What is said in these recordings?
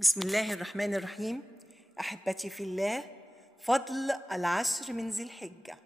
بسم الله الرحمن الرحيم. أحبتي في الله فضل العشر من ذي الحجة.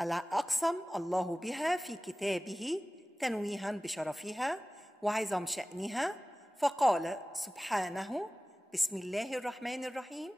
اقسم الله بها في كتابه تنويها بشرفها وعظم شأنها فقال سبحانه بسم الله الرحمن الرحيم.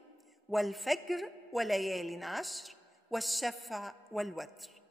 والفجر وليال عشر والشفع والوتر.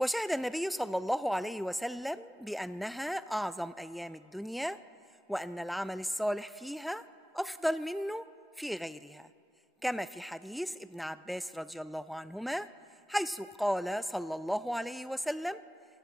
وشهد النبي صلى الله عليه وسلم بأنها أعظم أيام الدنيا وأن العمل الصالح فيها أفضل منه في غيرها كما في حديث ابن عباس رضي الله عنهما حيث قال صلى الله عليه وسلم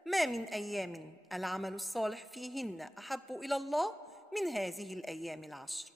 ما من أيام العمل الصالح فيهن أحب إلى الله من هذه الأيام العشر.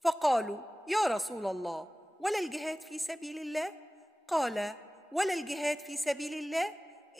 فقالوا يا رسول الله ولا الجهاد في سبيل الله؟ قال ولا الجهاد في سبيل الله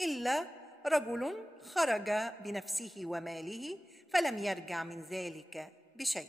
إلا رجل خرج بنفسه وماله فلم يرجع من ذلك بشيء.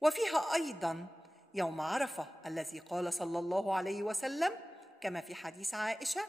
وفيها أيضا يوم عرفة الذي قال صلى الله عليه وسلم كما في حديث عائشة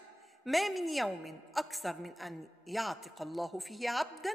ما من يوم أكثر من أن يعتق الله فيه عبدا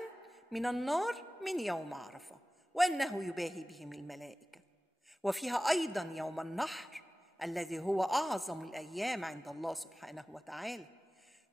من النار من يوم عرفة وأنه يباهي بهم الملائكة. وفيها أيضا يوم النحر الذي هو أعظم الأيام عند الله سبحانه وتعالى.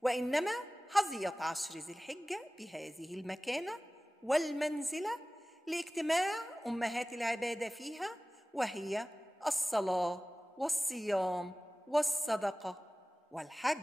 وإنما حظيت عشر ذي الحجة بهذه المكانة والمنزلة لاجتماع أمهات العبادة فيها وهي الصلاة والصيام والصدقة والحج.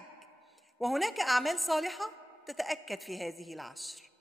وهناك أعمال صالحة تتأكد في هذه العشر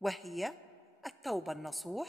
وهي التوبة النصوح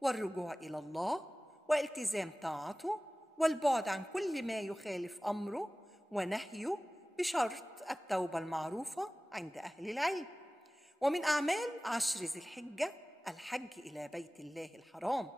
والرجوع إلى الله والتزام طاعته والبعد عن كل ما يخالف أمره ونهيه بشرط التوبة المعروفة عند أهل العلم. ومن أعمال عشر ذي الحجة الحج إلى بيت الله الحرام.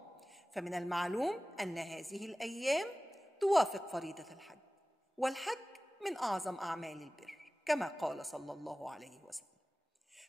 فمن المعلوم أن هذه الأيام توافق فريضة الحج والحج من أعظم أعمال البر كما قال صلى الله عليه وسلم.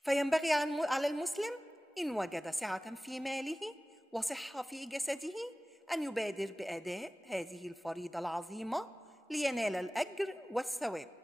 فينبغي على المسلم إن وجد سعة في ماله وصحة في جسده أن يبادر بأداء هذه الفريضة العظيمة لينال الأجر والثواب.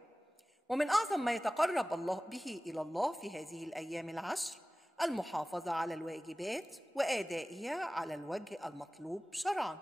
ومن أعظم ما يتقرب الله به إلى الله في هذه الأيام العشر المحافظة على الواجبات وأدائها على الوجه المطلوب شرعا.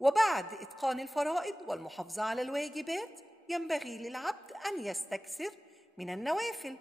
وبعد إتقان الفرائض والمحافظة على الواجبات ينبغي للعبد أن يستكثر من النوافل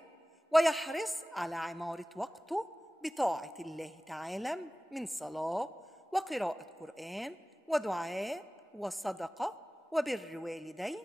ويحرص على عمارة وقته بطاعة الله تعالى من صلاة وقراءة قرآن ودعاء وصدقة وبر والدين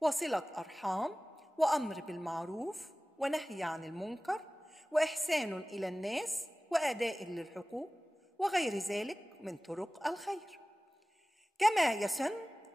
وصلة أرحام وأمر بالمعروف ونهي عن المنكر وإحسان إلى الناس وأداء للحقوق وغير ذلك من طرق الخير. كما يسن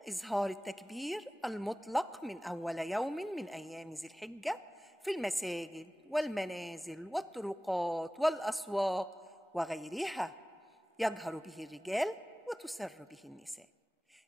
إظهار التكبير المطلق من أول يوم من أيام ذي الحجة في المساجد والمنازل والطرقات والأسواق وغيرها. يجهر به الرجال وتسر به النساء.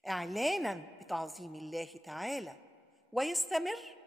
إعلانا بتعظيم الله تعالى ويستمر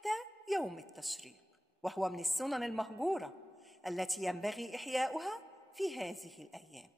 حتى يوم التشريق وهو من السنن المهجورة التي ينبغي إحياؤها في هذه الأيام.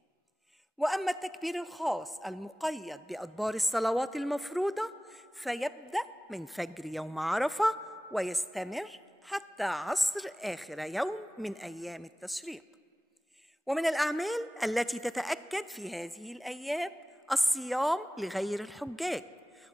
وأما التكبير الخاص المقيد بأدبار الصلوات المفروضة فيبدأ من فجر يوم عرفة ويستمر حتى عصر آخر يوم من أيام التشريق. ومن الأعمال التي تتأكد في هذه الأيام الصيام لغير الحجاج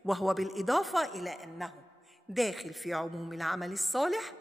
وهو بالإضافة إلى أنه داخل في عموم العمل الصالح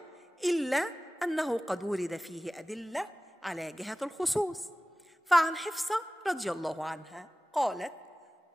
إلا أنه قد ورد فيه أدلة على جهة الخصوص. فعن حفصة رضي الله عنها قالت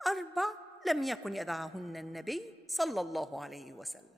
أربع لم يكن يدعهن النبي صلى الله عليه وسلم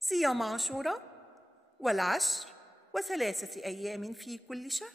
صيام عاشوراء والعشر وثلاثة أيام في كل شهر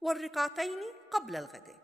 والركعتين قبل الغداء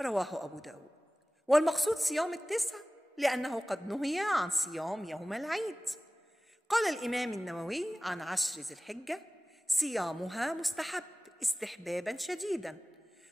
رواه أبو داود. والمقصود صيام التسع لأنه قد نهي عن صيام يوم العيد. قال الإمام النووي عن عشر ذي الحجة صيامها مستحب استحبابا شديدا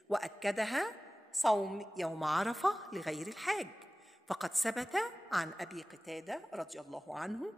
وأكدها صوم يوم عرفة لغير الحاج. فقد ثبت عن أبي قتادة رضي الله عنه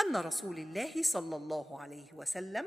أن رسول الله صلى الله عليه وسلم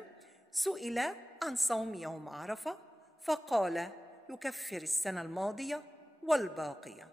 سئل عن صوم يوم عرفة فقال يكفر السنة الماضية والباقية.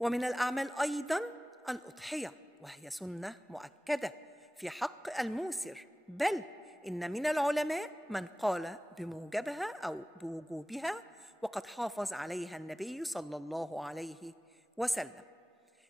ومن الأعمال أيضا الأضحية وهي سنة مؤكدة. في حق الموسر بل إن من العلماء من قال بموجبها أو بوجوبها وقد حافظ عليها النبي صلى الله عليه وسلم.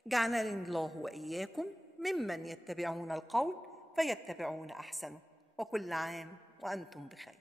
جعلني الله وإياكم ممن يتبعون القول فيتبعون أحسنه. وكل عام وأنتم بخير.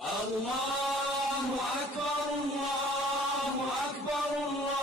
الله أكبر الله أكبر الله